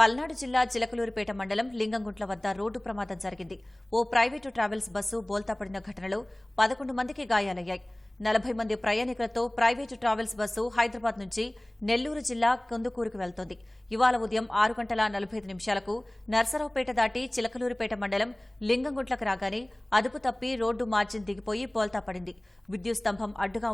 పల్నాడు జిల్లా చిలకలూరిపేట మండలం లింగంగుంట్ల వద్ద రోడ్డు ప్రమాదం జరిగింది. ఓ ప్రైవేటు ట్రావెల్స్ బస్సు బోల్తాపడిన ఘటనలో పదకొండు మందికి గాయాలయ్యాయి. నలభై మంది ప్రయాణికులతో ప్రైవేటు ట్రావెల్స్ బస్సు హైదరాబాద్ నుంచి నెల్లూరు జిల్లా కుందుకూరుకు వెళ్తోంది. ఇవాళ ఉదయం ఆరు గంటల నలభై ఐదు నిమిషాలకు నర్సరావుపేట దాటి చిలకలూరుపేట మండలం లింగంగుంట్లకు రాగానే అదుపు తప్పి రోడ్డు మార్జిన్ దిగిపోయి బోల్తా పడింది. విద్యుత్ స్తంభం అడ్డుగా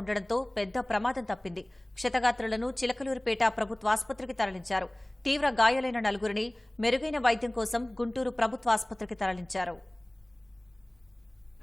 ఉండడంతో పెద్ద ప్రమాదం తప్పింది. క్షతగాత్రులను చిలకలూరుపేట ప్రభుత్వాసుపత్రికి తరలించారు. తీవ్ర గాయాలైన నలుగురిని మెరుగైన వైద్యం కోసం గుంటూరు ప్రభుత్వాసుపత్రికి తరలించారు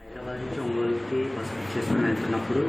హైదరాబాద్ నుంచి ఒంగోలుకి బస్సు బుక్ చేసుకుని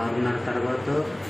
ఆరున్నర తర్వాత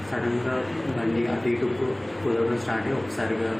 సడన్గా బండి అటు ఇటు కుదరడం స్టార్ట్ అయ్యి ఒకసారిగా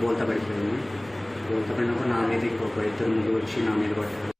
బోల్తా పడిపోయింది. బోల్తా పడినప్పుడు నా మీద ఒక ఇద్దరు ముందు వచ్చి నా మీద పడ్డారు.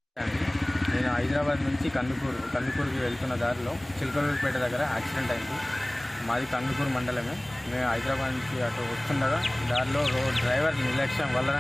నేను హైదరాబాద్ నుంచి కందుకూరు కందుకూరుకి వెళ్తున్న దారిలో చిలకలూరుపేట దగ్గర యాక్సిడెంట్ అయింది. మాది కందుకూరు మండలమే. మేము హైదరాబాద్ నుంచి అటు వస్తుండగా దారిలో రోడ్ డ్రైవర్ నిర్లక్ష్యం వలన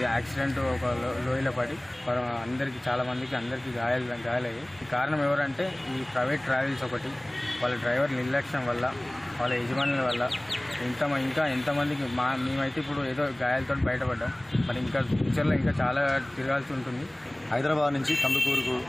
యాక్సిడెంట్ ఒక లో- లోయలో పడి అందరికీ చాలామందికి అందరికీ గాయాలు గాయాలయ్యాయి. కారణం ఎవరంటే ఈ ప్రైవేట్ ట్రావెల్స్ ఒకటి వాళ్ళ డ్రైవర్ నిర్లక్ష్యం వల్ల వాళ్ళ యజమానుల వల్ల ఇంత ఇంకా ఎంతమందికి మా మేమైతే ఇప్పుడు ఏదో గాయాలతో బయటపడ్డాం. మరి ఇంకా ఫ్యూచర్లో ఇంకా చాలా తిరగాల్సి ఉంటుంది. హైదరాబాద్ నుంచి కందుకూరుకు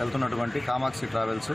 వెళ్తున్నటువంటి కామాక్షి ట్రావెల్స్.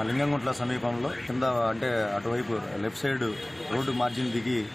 ఆ లింగంగుంట్ల సమీపంలో కింద అంటే అటువైపు లెఫ్ట్ సైడ్ రోడ్డు మార్జిన్ దిగి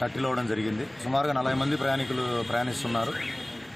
టట్టిలవడం జరిగింది. సుమారుగా నలభై మంది ప్రయాణికులు ప్రయాణిస్తున్నారు.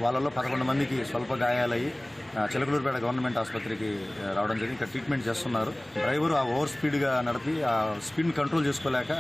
వాళ్ళలో పదకొండు మందికి స్వల్ప గాయాలయ్యి ఆ, చిలకలూరుపేట గవర్నమెంట్ ఆసుపత్రికి రావడం జరిగింది. ఇక్కడ ట్రీట్మెంట్ చేస్తున్నారు. డ్రైవర్ ఆ ఓవర్ స్పీడ్గా నడిపి ఆ స్పీడ్ని కంట్రోల్ చేసుకోలేక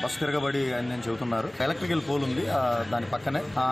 బస్సు తిరగబడి అని నేను చెబుతున్నారు. ఎలక్ట్రికల్ పోల్ ఉంది దాని పక్కనే. ఆ,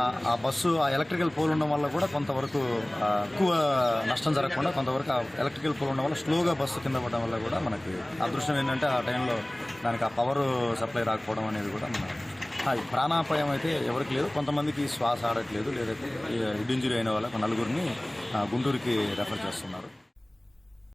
బస్సు ఆ ఎలక్ట్రికల్ పోల్ ఉండడం వల్ల కూడా కొంతవరకు ఎక్కువ నష్టం జరగకుండా కొంతవరకు ఆ ఎలక్ట్రికల్ పోల్ ఉండడం వల్ల స్లోగా బస్సు కింద పడడం వల్ల కూడా మనకి అదృష్టం ఏంటంటే ఆ టైంలో దానికి ఆ పవర్ సప్లై రాకపోవడం అనేది కూడా మన ప్రాణాపాయం అయితే ఎవరికి లేదు. కొంతమందికి శ్వాస ఆడట్లేదు. లేదంటే హెడ్ ఇంజురీ అయిన వాళ్ళకు నలుగురిని గుంటూరుకి రెఫర్ చేస్తున్నారు.